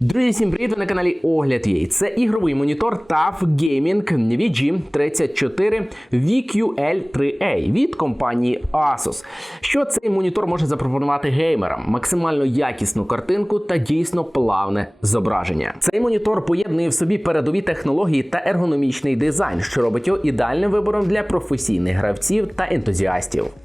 Друзі, всім привіт! Ви на каналі Огляд Єй. Це ігровий монітор TAF Gaming VG34 VQL3A від компанії Asus. Що цей монітор може запропонувати геймерам? Максимально якісну картинку та дійсно плавне зображення. Цей монітор поєднує в собі передові технології та ергономічний дизайн, що робить його ідеальним вибором для професійних гравців та ентузіастів.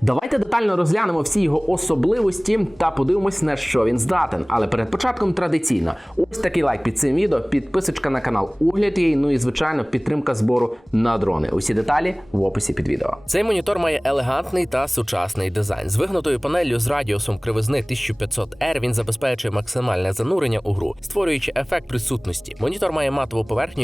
Давайте детально розглянемо всі його особливості та подивимось на що він здатен. Але перед початком традиційно. Ось такий лайк під цим відео, підписочка на канал Огляд є, ну і звичайно підтримка збору на дрони. Усі деталі в описі під відео. Цей монітор має елегантний та сучасний дизайн. З вигнутою панеллю з радіусом кривизни 1500R він забезпечує максимальне занурення у гру, створюючи ефект присутності. Монітор має матову поверхню,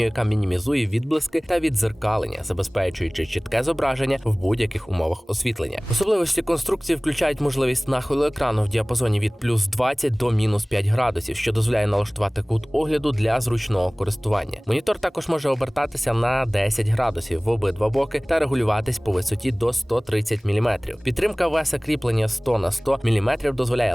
яка мінімізує відблиски та відзеркалення, забезпечуючи чітке зображення в будь-яких умовах освітлення. Особливості конструкції включають можливість нахилу екрану в діапазоні від плюс 20 до мінус 5 градусів, що дозволяє налаштувати кут огляду для зручного користування. Монітор також може обертатися на 10 градусів в обидва боки та регулюватись по висоті до 130 мм. Підтримка веса кріплення 100 на 100 мм дозволяє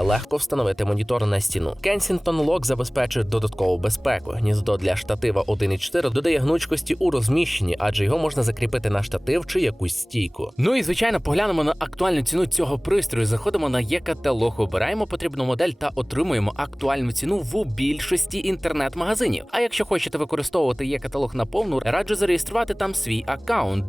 легко встановити монітор на стіну. Kensington Lock забезпечує додаткову безпеку. Гніздо для штатива 1.4 додає гнучкості у розміщенні, адже його можна закріпити на штатив чи якусь стійку. Ну і звичайно, поглянемо на актуальну ціну цього пристрою. Заходимо на є-каталог, обираємо потрібну модель та отримуємо актуальну ціну в більшості інтернет-магазинів. А якщо хочете використовувати є-каталог на повну, раджу зареєструвати там свій аккаунт,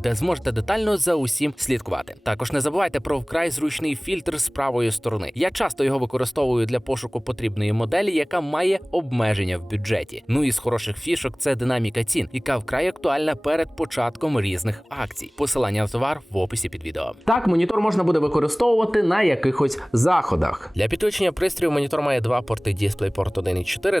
де зможете детально за усім слідкувати. Також не забувайте про вкрай зручний фільтр з правої сторони. Я часто його використовую для пошуку потрібної моделі, яка має обмеження в бюджеті. Ну і з хороших фішок це динаміка цін, яка вкрай актуальна перед початком різних акцій. Посилання на товар в описі під відео. Так, монітор можна буде використовувати на якихось заходах. Для підключення пристрою монітор має два порти DisplayPort 1.4,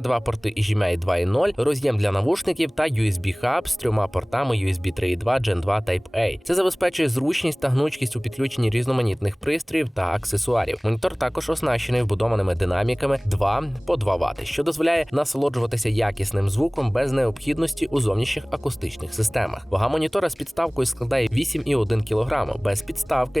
два порти HDMI 2.0, роз'єм для навушників та USB хаб з трьома портами USB 3.2 Gen 2 Type-A. Це забезпечує зручність та гнучкість у підключенні різноманітних пристроїв та аксесуарів. Монітор також оснащений вбудованими динаміками 2 по 2 Вт, що дозволяє насолоджуватися якісним звуком без необхідності у зовнішніх акустичних системах. Вага монітора з підставкою складає 8,1 кг, без підставки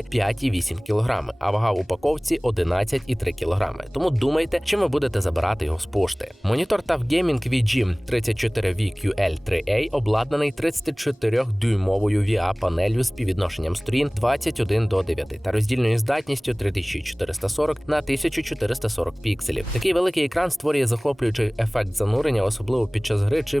5,8 кг, а вага в упаковці 11,3 кг. Тому думайте, чим ви будете забирати його з пошти. Монітор TAF Gaming VG 34VQL3A обладнаний 34-дюймовою VA-панелью з співвідношенням сторін 21 до 9 та роздільною здатністю 3440 на 1440 пікселів. Такий великий екран створює захоплюючий ефект занурення, особливо під час гри чи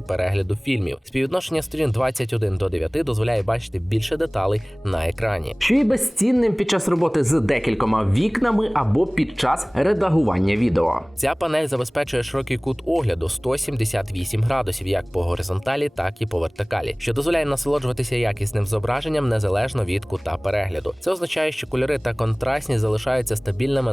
перегляду фільмів. Співвідношення сторін 21 до 9 дозволяє бачити більше деталей на екрані. Що є безцінним під час роботи з декількома вікнами або під час редагування відео. Ця панель забезпечує широкий кут огляду 178 градусів як по горизонталі, так і по вертикалі, що дозволяє насолоджуватися якісним зображенням незалежно від кута перегляду. Це означає, що кольори та контрастність залишаються стабільними,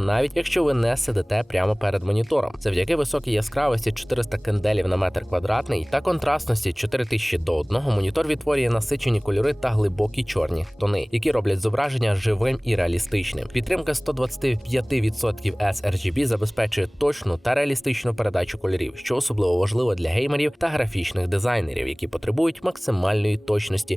навіть якщо ви не сидите прямо перед монітором. Завдяки високій яскравості 400 кенделів на метр квадратний та контрастності 4000 до 1 монітор відтворює насичені кольори та глибокі чорні тони, які роблять зображення живим і реалістичним. Підтримка 125% sRGB забезпечує точну та реалістичну передачу кольорів, що особливо важливо для геймерів та графічних дизайнерів, які потребують максимальної точності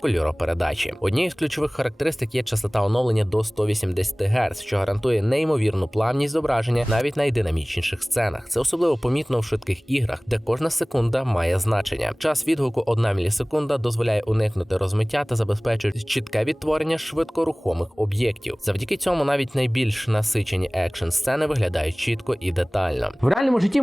кольоропередачі. Однією з ключових характеристик є частота оновлення до 180 Гц, що гарантує неймовірну плавність зображення навіть на найдинамічніших сценах. Це особливо помітно в швидких іграх, де кожна секунда має значення. Час відгуку 1 мілісекунда дозволяє уникнути розмиття та забезпечує чітке відтворення швидкорухомих об'єктів. Завдяки цьому навіть найбільш насичені екшн сцени виглядають чітко і детально. В реальному житті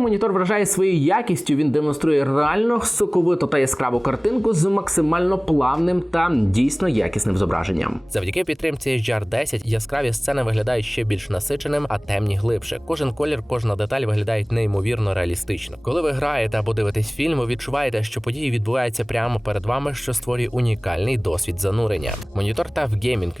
монітор вражає своєю якістю. Він демонструє реально соковиту та яскраву картинку з максимально плавним та дійсно якісним зображенням. Завдяки підтримці HDR10 яскраві сцени виглядають ще більш насиченим, а темні глибше. Кожен колір, кожна деталь виглядають неймовірно реалістично. Коли ви граєте або дивитесь фільм, ви відчуваєте, що події відбуваються прямо перед вами, що створює унікальний досвід занурення. Монітор TAF Gaming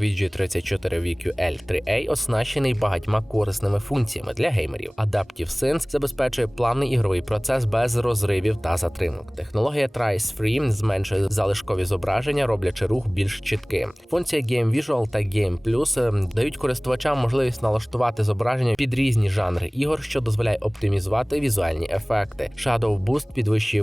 VG34VQL3A оснащений багатьма корисними функціями для геймерів. Adaptive Sense забезпечує плавний ігровий процес без розривів та затримок. Технологія Trice Free зменшує залишкові зображення, роблячи рух більш чітким. Функція Game Visual та Game Plus ем, дають користувачам можливість налаштувати зображення під різні жанри ігор, що дозволяє оптимізувати візуальні ефекти. Shadow Boost підвищує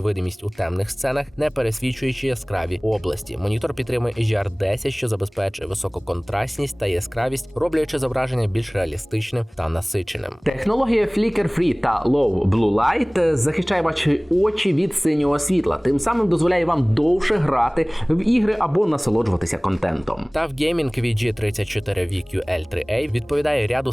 видимість у темних сценах, не пересвічуючи яскраві області. Монітор підтримує HDR10, що забезпечує високу контрастність та яскравість, роблячи зображення більш реалістичним та насиченим. Технологія Flicker Free та Low Blue Light захищає захищає ваші очі від синього світла, тим самим дозволяє вам довше грати в ігри або насолоджуватися контентом. TUF Gaming VG34VQL3A відповідає ряду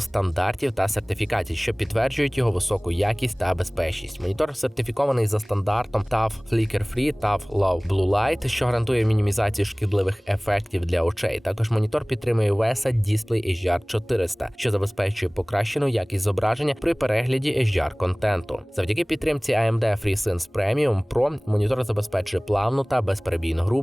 стандартів та сертифікацій, що підтверджують його високу якість та безпечність. Монітор сертифікований за стандартом TUF Flicker Free, TUF Low Blue Light, що гарантує мінімізацію шкідливих ефектів для очей. Також монітор підтримує VESA Display HDR 400, що забезпечує покращену якість зображення при перегляді HDR контенту. Завдяки підтримці AMD FreeSense Premium Pro монітор забезпечує плавну та безперебійну гру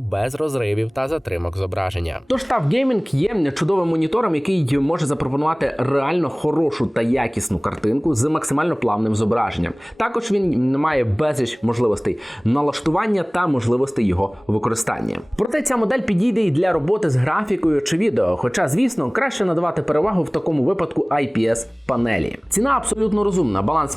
без розривів та затримок зображення. Тож TUF Gaming є чудовим монітором, який може запропонувати реально хорошу та якісну картинку з максимально плавним зображенням. Також він має безліч можливостей налаштування та можливостей його використання. Проте ця модель підійде і для роботи з графікою чи відео. Хоча, звісно, краще надавати перевагу в такому випадку IPS панелі. Ціна абсолютно розумна. Баланс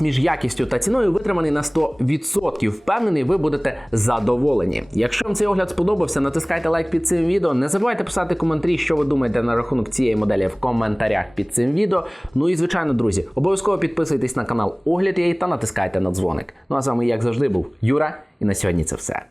між якістю та ціною витриманий на 100%. Впевнений, ви будете задоволені. Якщо вам цей огляд сподобався, натискайте лайк під цим відео. Не забувайте писати коментарі, що ви думаєте на рахунок цієї моделі в коментарях під цим відео. Ну і звичайно, друзі, обов'язково підписуйтесь на канал Огляд її та натискайте на дзвоник. Ну а з вами, як завжди, був Юра, і на сьогодні це все.